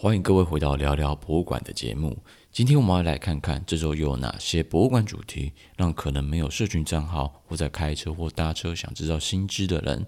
欢迎各位回到聊聊博物馆的节目。今天我们要来看看这周又有哪些博物馆主题，让可能没有社群账号或在开车或搭车想知道新知的人，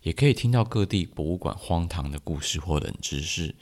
也可以听到各地博物馆荒唐的故事或冷知识。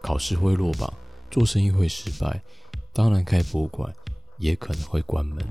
考试会落榜，做生意会失败，当然开博物馆也可能会关门。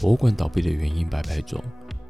博物馆倒闭的原因百百种。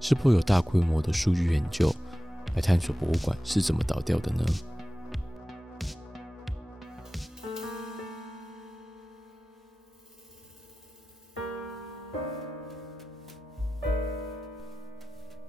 是否有大规模的数据研究来探索博物馆是怎么倒掉的呢？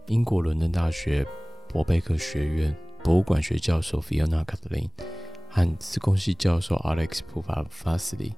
英国伦敦大学伯贝克学院博物馆学教授 Fiona Kathleen 和资工系教授 Alex Puvasili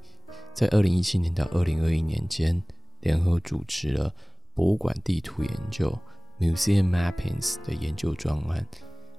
在二零一七年到二零二一年间联合主持了。博物馆地图研究 （Museum Mappings） 的研究专案，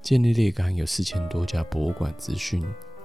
建立了一个含有四千多家博物馆资讯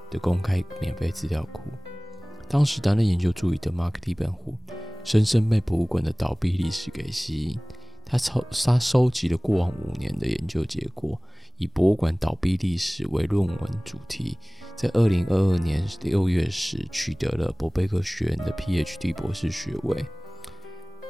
的公开免费资料库。当时担任研究助理的 Mark liebenhu 深深被博物馆的倒闭历史给吸引。他收他收集了过往五年的研究结果，以博物馆倒闭历史为论文主题，在二零二二年六月时取得了伯贝克学院的 PhD 博士学位。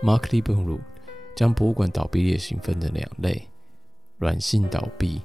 Mark liebenhu 将博物馆倒闭类型分成两类：软性倒闭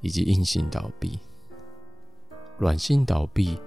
以及硬性倒闭。软性倒闭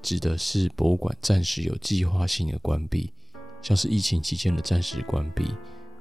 指的是博物馆暂时有计划性的关闭，像是疫情期间的暂时关闭，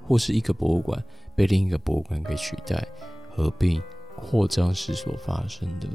或是一个博物馆被另一个博物馆给取代、合并、扩张时所发生的。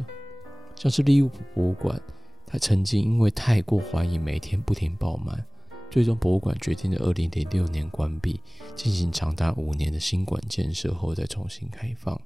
像是利物浦博物馆，它曾经因为太过欢迎，每天不停爆满。最终，博物馆决定在二零零六年关闭，进行长达五年的新馆建设后再重新开放。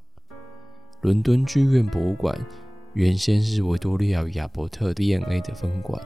伦敦剧院博物馆原先是维多利亚与亚伯特 DNA 的分馆，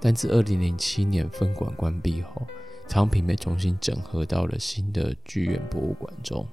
但自二零零七年分馆关闭后，藏品被重新整合到了新的剧院博物馆中。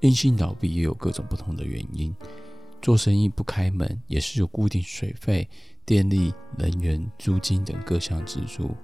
硬性倒闭也有各种不同的原因，做生意不开门也是有固定水费、电力、能源、租金等各项支出。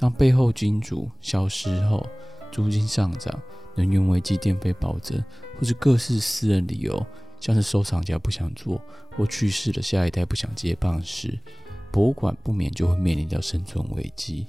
当背后金主消失后，租金上涨、能源危机、电费暴增，或是各式私人理由，像是收藏家不想做或去世了，下一代不想接棒时，博物馆不免就会面临到生存危机。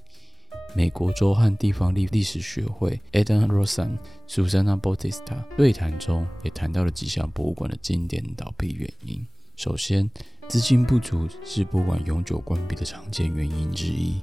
美国州和地方历历史学会 Adam Rosen、Susanna Bautista 对谈中也谈到了几项博物馆的经典倒闭原因。首先，资金不足是博物馆永久关闭的常见原因之一。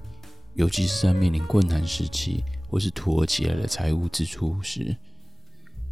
尤其是在面临困难时期，或是突如其来的财务支出时，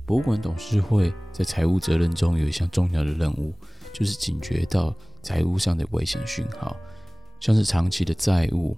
博物馆董事会在财务责任中有一项重要的任务，就是警觉到财务上的危险讯号，像是长期的债务、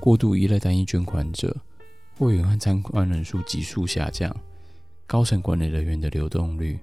过度依赖单一捐款者、会员和参观人数急速下降、高层管理人员的流动率、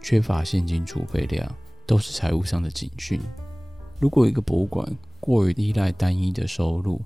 缺乏现金储备量，都是财务上的警讯。如果一个博物馆过于依赖单一的收入，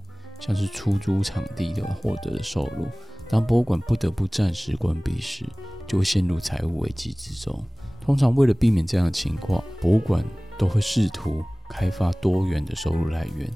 像是出租场地的获得的收入，当博物馆不得不暂时关闭时，就会陷入财务危机之中。通常为了避免这样的情况，博物馆都会试图开发多元的收入来源。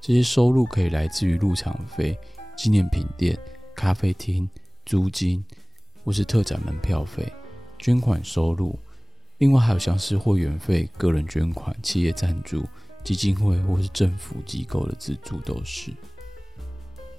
这些收入可以来自于入场费、纪念品店、咖啡厅、租金，或是特展门票费、捐款收入。另外还有像是会员费、个人捐款、企业赞助、基金会或是政府机构的资助都是。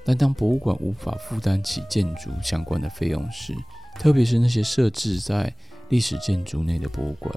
但当博物馆无法负担起建筑相关的费用时，特别是那些设置在历史建筑内的博物馆，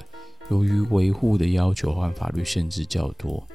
由于维护的要求和法律限制较多，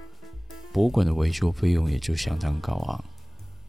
博物馆的维修费用也就相当高昂。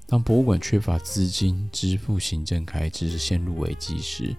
当博物馆缺乏资金支付行政开支，陷入危机时，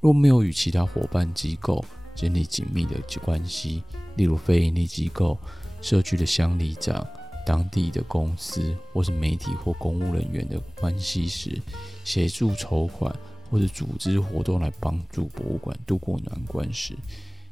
若没有与其他伙伴机构建立紧密的关系，例如非营利机构、社区的乡里长。当地的公司或是媒体或公务人员的关系时，协助筹款或者组织活动来帮助博物馆渡过难关时，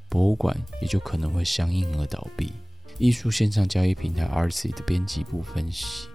博物馆也就可能会相应而倒闭。艺术线上交易平台 RC 的编辑部分析，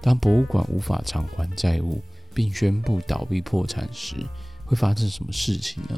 当博物馆无法偿还债务并宣布倒闭破产时，会发生什么事情呢？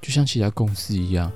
就像其他公司一样，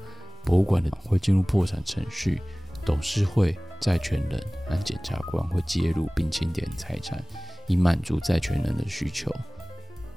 博物馆的会进入破产程序，董事会。债权人和检察官会介入并清点财产，以满足债权人的需求。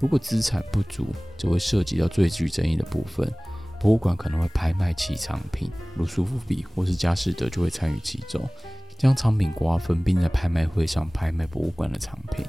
如果资产不足，则会涉及到最具争议的部分：博物馆可能会拍卖其藏品，如苏富比或是佳士得就会参与其中，将藏品瓜分，并在拍卖会上拍卖博物馆的藏品。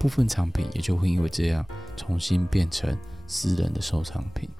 部分藏品也就会因为这样重新变成私人的收藏品。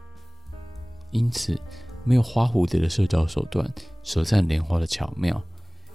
因此，没有花蝴蝶的社交手段，舌灿莲花的巧妙，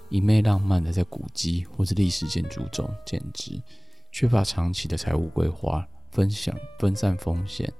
一昧浪漫的在古迹或是历史建筑中简直，缺乏长期的财务规划、分享、分散风险。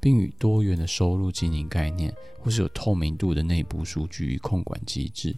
并与多元的收入经营概念，或是有透明度的内部数据与控管机制，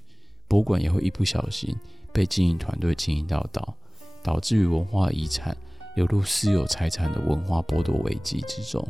博物馆也会一不小心被经营团队经营到倒，导致于文化遗产流入私有财产的文化剥夺危机之中。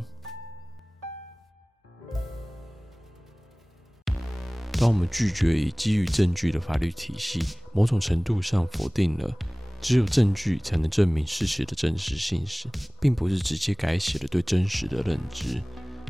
当我们拒绝以基于证据的法律体系，某种程度上否定了只有证据才能证明事实的真实性时，并不是直接改写了对真实的认知，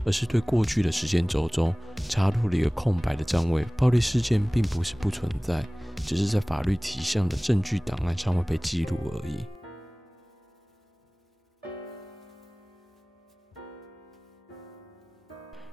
而是对过去的时间轴中插入了一个空白的站位。暴力事件并不是不存在，只是在法律体系的证据档案尚未被记录而已。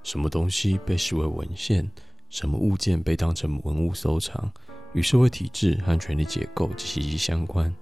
什么东西被视为文献？什么物件被当成文物收藏？与社会体制和权力结构息息相关。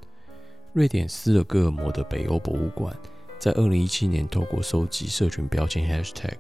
瑞典斯德哥尔摩的北欧博物馆在二零一七年透过收集社群标签 Hashtag，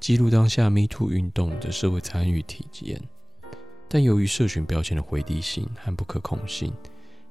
记录当下 MeToo 运动的社会参与体验。但由于社群标签的回递性和不可控性，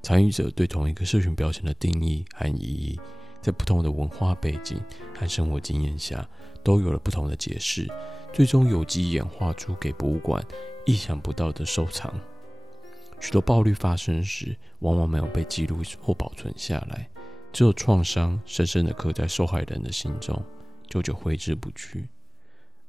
参与者对同一个社群标签的定义和意义，在不同的文化背景和生活经验下，都有了不同的解释，最终有机演化出给博物馆意想不到的收藏。许多暴力发生时，往往没有被记录或保存下来，只有创伤深深地刻在受害人的心中，久久挥之不去。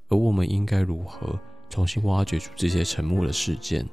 而我们应该如何重新挖掘出这些沉默的事件？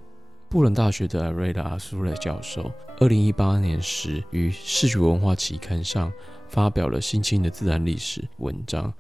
布隆大学的艾瑞拉·阿苏雷教授，二零一八年时于《视觉文化》期刊上发表了新兴的自然历史文章，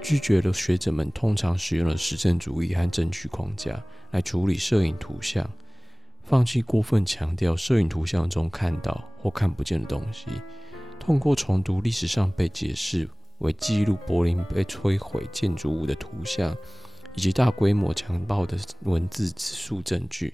拒绝了学者们通常使用的实证主义和证据框架来处理摄影图像。放弃过分强调摄影图像中看到或看不见的东西，通过重读历史上被解释为记录柏林被摧毁建筑物的图像，以及大规模强暴的文字指述证据，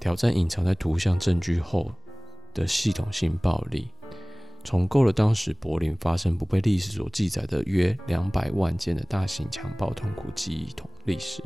挑战隐藏在图像证据后的系统性暴力，重构了当时柏林发生不被历史所记载的约两百万件的大型强暴痛苦记忆同历史。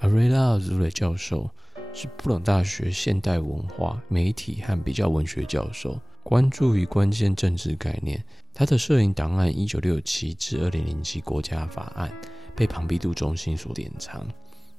阿瑞拉·祖雷教授。是布朗大学现代文化、媒体和比较文学教授，关注于关键政治概念。他的摄影档案，一九六七至二零零七国家法案被庞毕度中心所典藏。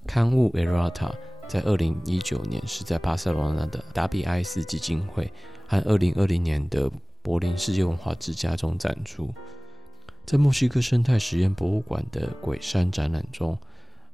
刊物《Errata》在二零一九年是在巴塞罗那的达比埃斯基金会和二零二零年的柏林世界文化之家中展出。在墨西哥生态实验博物馆的鬼山展览中，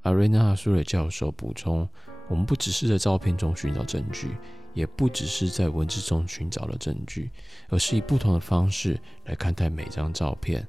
阿瑞娜·苏瑞教授补充。我们不只是在照片中寻找证据，也不只是在文字中寻找了证据，而是以不同的方式来看待每张照片。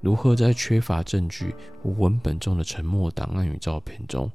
如何在缺乏证据无文本中的沉默档案与照片中，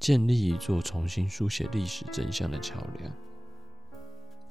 建立一座重新书写历史真相的桥梁？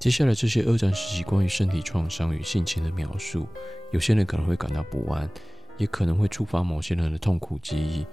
接下来这些二战时期关于身体创伤与性侵的描述，有些人可能会感到不安，也可能会触发某些人的痛苦记忆。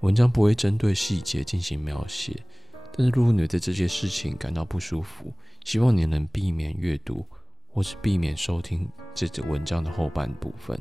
文章不会针对细节进行描写。但是，如果你对这些事情感到不舒服，希望你能避免阅读，或是避免收听这则文章的后半部分。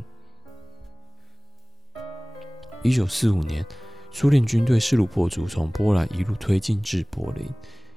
一九四五年，苏联军队势如破竹，从波兰一路推进至柏林。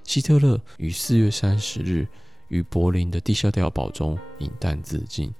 希特勒于四月三十日于柏林的地下碉堡中饮弹自尽。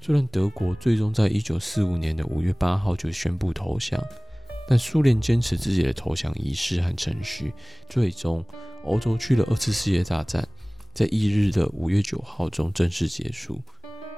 虽然德国最终在一九四五年的五月八号就宣布投降。但苏联坚持自己的投降仪式和程序，最终欧洲区的二次世界大战在翌日的五月九号中正式结束。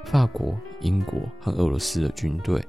法国、英国和俄罗斯的军队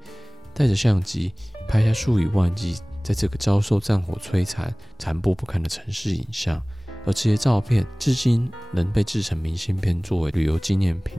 带着相机拍下数以万计在这个遭受战火摧残、残破不堪的城市影像，而这些照片至今仍被制成明信片作为旅游纪念品。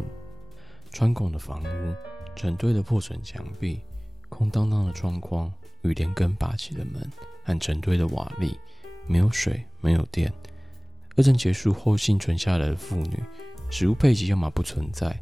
穿孔的房屋、整堆的破损墙壁、空荡荡的窗框。与连根拔起的门和成堆的瓦砾，没有水，没有电。二战结束后幸存下来的妇女，食物配给要么不存在，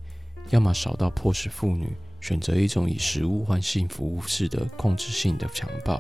要么少到迫使妇女选择一种以食物换性服务式的控制性的强暴，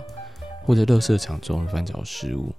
或者垃圾场中翻找食物。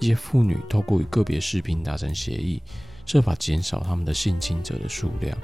一些妇女透过与个别士兵达成协议，设法减少他们的性侵者的数量，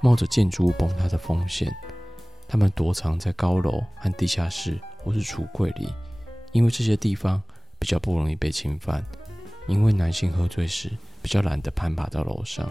冒着建筑物崩塌的风险，他们躲藏在高楼和地下室或是橱柜里，因为这些地方比较不容易被侵犯。因为男性喝醉时比较懒得攀爬到楼上，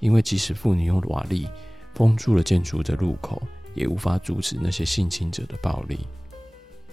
因为即使妇女用瓦砾封住了建筑的入口，也无法阻止那些性侵者的暴力。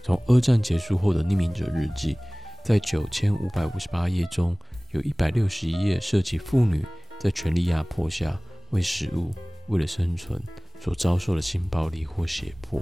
从二战结束后的匿名者日记。在九千五百五十八页中，有一百六十一页涉及妇女在权力压迫下为食物、为了生存所遭受的性暴力或胁迫。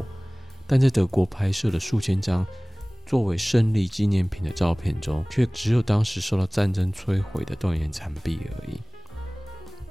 但在德国拍摄的数千张作为胜利纪念品的照片中，却只有当时受到战争摧毁的断垣残壁而已。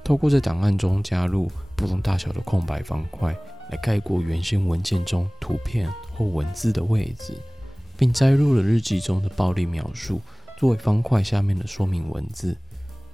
透过在档案中加入不同大小的空白方块，来盖过原先文件中图片或文字的位置。并摘录了日记中的暴力描述，作为方块下面的说明文字，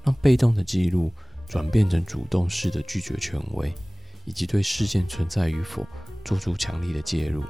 让被动的记录转变成主动式的拒绝权威，以及对事件存在与否做出强力的介入。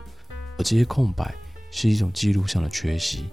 而这些空白是一种记录上的缺席，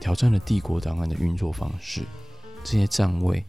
挑战了帝国档案的运作方式。这些占位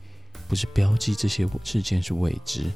不是标记这些事件是未知，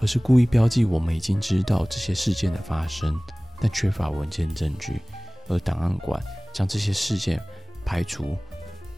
而是故意标记我们已经知道这些事件的发生，但缺乏文件证据，而档案馆。将这些事件排除，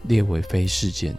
列为非事件，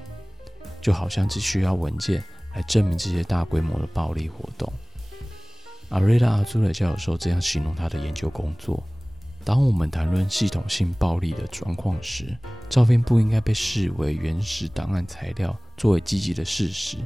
就好像只需要文件来证明这些大规模的暴力活动。阿瑞拉·阿朱雷教授这样形容他的研究工作：当我们谈论系统性暴力的状况时，照片不应该被视为原始档案材料作为积极的事实，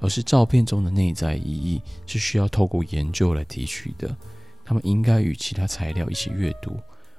而是照片中的内在意义是需要透过研究来提取的。他们应该与其他材料一起阅读。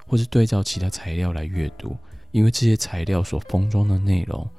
或是对照其他材料来阅读，因为这些材料所封装的内容，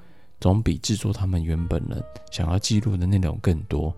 总比制作他们原本人想要记录的内容更多。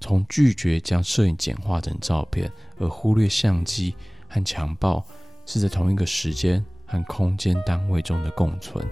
从拒绝将摄影简化成照片，而忽略相机和强暴是在同一个时间和空间单位中的共存。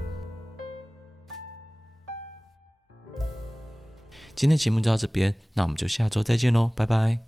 今天节目就到这边，那我们就下周再见喽，拜拜。